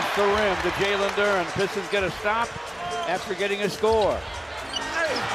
off the rim to Jalen Duren. Pistons get a stop after getting a score.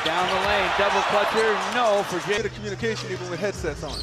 Down the lane, double clutcher, no for Jalen. Get a communication even with headsets on.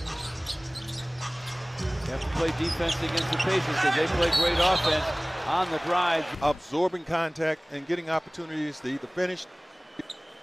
You have to play defense against the Pacers because they play great offense on the drive. Absorbing contact and getting opportunities to either finish,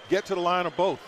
get to the line, or both.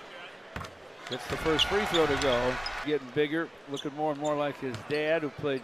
Gets the first free throw to go. Getting bigger, looking more and more like his dad, who played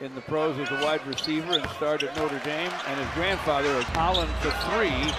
in the pros as a wide receiver and started at Notre Dame. And his grandfather, is Holland, to three.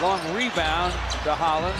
Long rebound to Holland.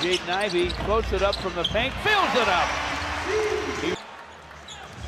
Jaden Ivey floats it up from the paint, fills it up. He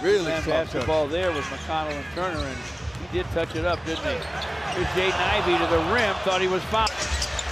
Really ran tough past the ball there with McConnell and Turner, and he did touch it up, didn't he? Here's Jaden Ivey to the rim, thought he was fouled.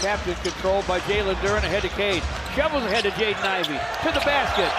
Captain controlled by Jalen Duren ahead to Cade. Shovels ahead to Jaden Ivey. To the basket.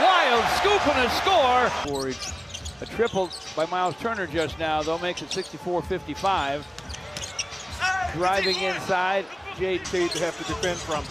Wild scooping a score. A triple by Miles Turner just now, though, makes it 64-55. Driving inside, Jaden Cade to have to defend from.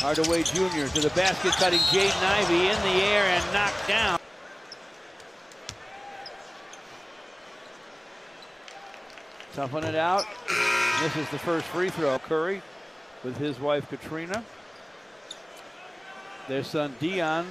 Hardaway Jr. to the basket, cutting Jaden Ivey in the air and knocked down. Toughing it out. This is the first free throw. Curry with his wife Katrina. Their son Dion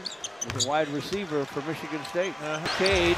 a wide receiver for Michigan State. Uh-huh. Cade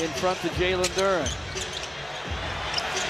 in front to Jalen Duren.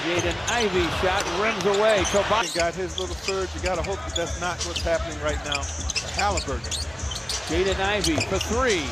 Jaden Ivey shot rims away. Tobias. He got his little surge. You got to hope that that's not what's happening right now. Halliburton. Jaden Ivey for three.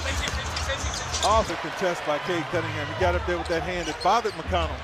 Off the contest by Cade Cunningham. He got up there with that hand. It bothered McConnell.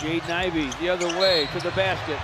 Jaden Ivey the other way to the basket.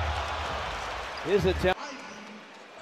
His attempt.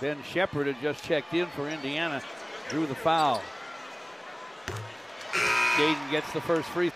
Ben Sheppard had just checked in for Indiana. Drew the foul. Jaden gets the first free.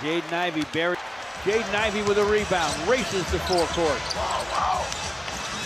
Jaden Ivey buried. Jaden Ivey with a rebound. Races to forecourt.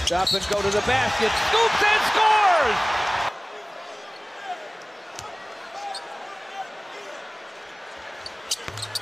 Stop and go to the basket. Scoops and scores!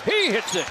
He hits it.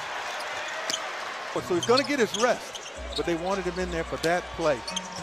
So he's going to get his rest, but they wanted him in there for that play.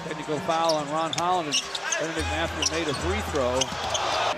Technical foul on Ron Holland and Bennedict Mathurin made a free throw.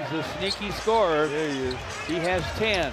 He's a sneaky scorer. There he is. He has 10.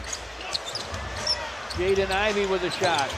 Jaden Ivey with a shot.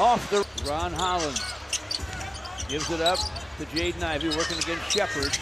Off the Ron Holland. Gives it up to Jaden Ivey working against Sheppard.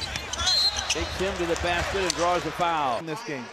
Takes him to the basket and draws a foul. in this game.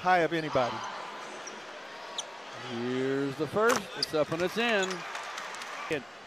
High of anybody. Here's the first. It's up and it's in.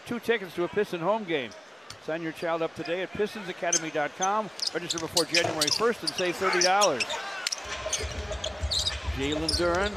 Two tickets to a Piston home game. Sign your child up today at pistonsacademy.com. Register before January 1st and save $30. Jalen Duren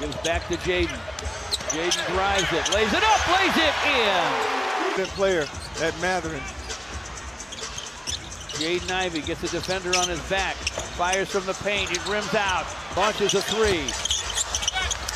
gives back to Jaden. Jaden drives it, lays it up, lays it in. Good player at Mathurin. Jaden Ivey gets a defender on his back, fires from the paint, it rims out, launches a three.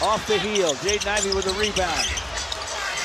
Off the heel, Jaden Ivey with a rebound.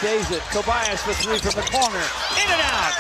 Saves it, Tobias the three from the corner, in and out.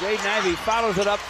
Jaden Ivey follows it up.